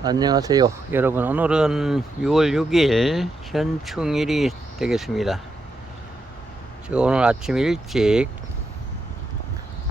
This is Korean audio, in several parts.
안녕하세요. 여러분, 오늘은 6월 6일 현충일이 되겠습니다. 제가 오늘 아침 일찍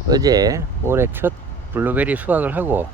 어제 올해 첫 블루베리 수확을 하고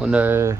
오늘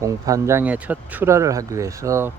공판장에 첫 출하를 하기 위해서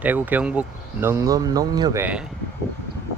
대구 경북 능금 농협에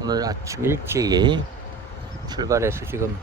오늘 아침 일찍 출발해서 지금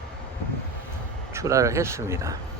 출하를 했습니다.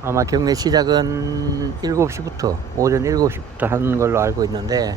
아마 경매 시작은 7시부터, 오전 7시부터 하는 걸로 알고 있는데,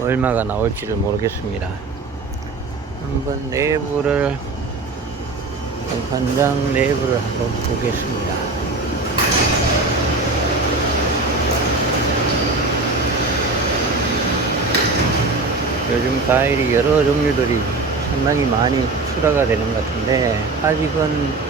얼마가 나올지를 모르겠습니다. 한번 내부를, 공판장 내부를 한번 보겠습니다. 요즘 과일이 여러 종류들이 상당히 많이 출하가 되는 것 같은데, 아직은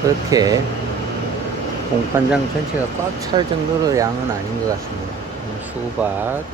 그렇게 공판장 전체가 꽉 찰 정도로 양은 아닌 것 같습니다. 음, 수박,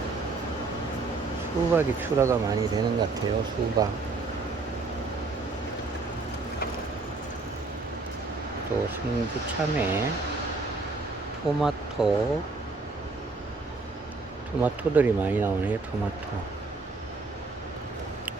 수박이 출하가 많이 되는 것 같아요. 수박. 또 참외, 토마토, 토마토들이 많이 나오네요. 토마토.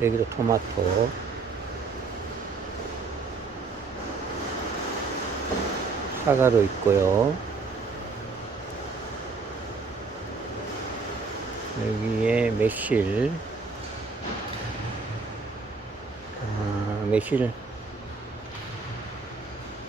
여기도 토마토. 사과도 있고요. 여기에 매실, 아, 매실,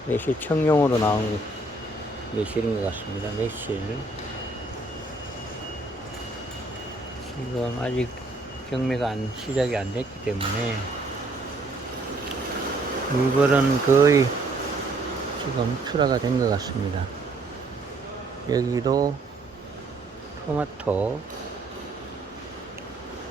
매실 청룡으로 나온 매실인 것 같습니다. 매실. 지금 아직 경매가 안, 시작이 안 됐기 때문에 물건은 거의 지금 출하가 된 것 같습니다. 여기도 토마토,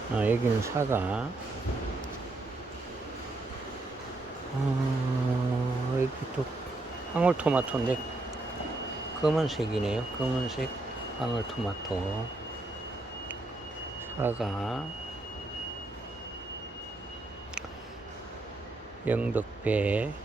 아, 여기는 사과, 아, 여기 또 방울토마토인데 검은색이네요. 검은색 방울토마토, 사과, 영덕배,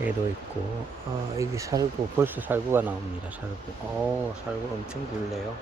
얘도 있고 아 여기 살구 벌써 살구가 나옵니다 살구. 오 살구 엄청 굵네요.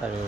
살구.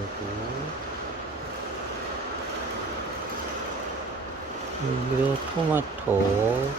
여기도 토마토.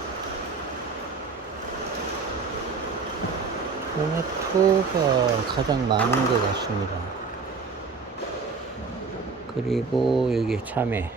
토마토가 가장 많은 것 같습니다. 그리고 여기 참외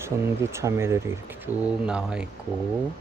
성주 참외들이 이렇게 쭉 나와 있고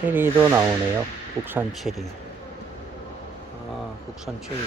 체리도 나오네요. 국산 체리. 아, 국산 체리.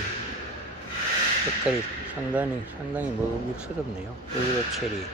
색깔이 상당히 상당히 먹음직스럽네요. 여기도 체리.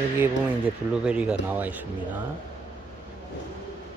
여기 보면 이제 블루베리가 나와 있습니다.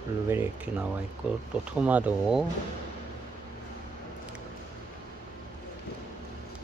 블루베리 이렇게 나와 있고 또 토마토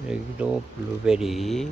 여기도 블루베리.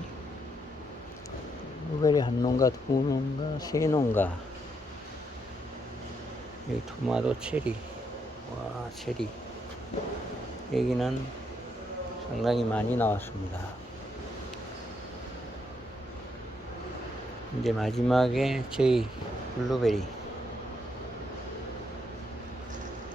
블루베리 한 농가 두 농가 세 농가. 여기 토마토 체리. 와 체리. 여기는 상당히 많이 나왔습니다. 이제 마지막에 저희 블루베리.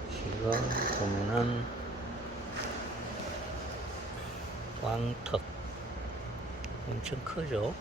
지금 보면은 왕턱. 엄청 크죠?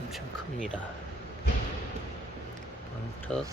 엄청 큽니다. 왕턱.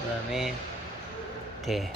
그 다음에 대.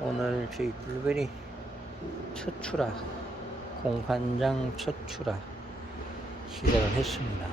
오늘 저희 블루베리 첫 출하 공판장 첫 출하 시작을 했습니다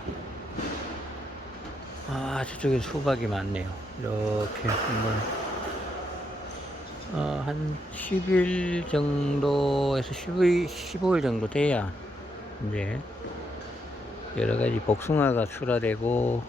아, 저쪽에 수박이 많네요. 이렇게 한번, 어, 한 10일 정도에서 15일, 15일 정도 돼야, 이제, 여러 가지 복숭아가 출하되고,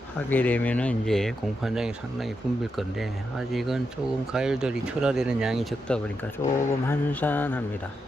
하게 되면은 이제 공판장이 상당히 붐빌 건데, 아직은 조금 과일들이 출하되는 양이 적다 보니까 조금 한산합니다.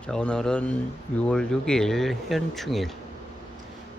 자, 오늘은 6월 6일 현충일.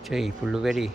저희 블루베리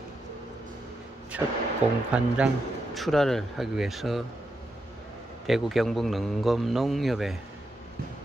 첫 공판장 출하를 하기 위해서 대구 경북 능검 농협에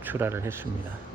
출하를 했습니다.